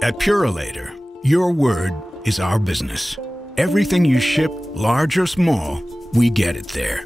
At Purolator, your word is our business. Everything you ship, large or small, we get it there.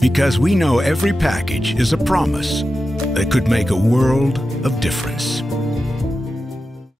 Because we know every package is a promise that could make a world of difference.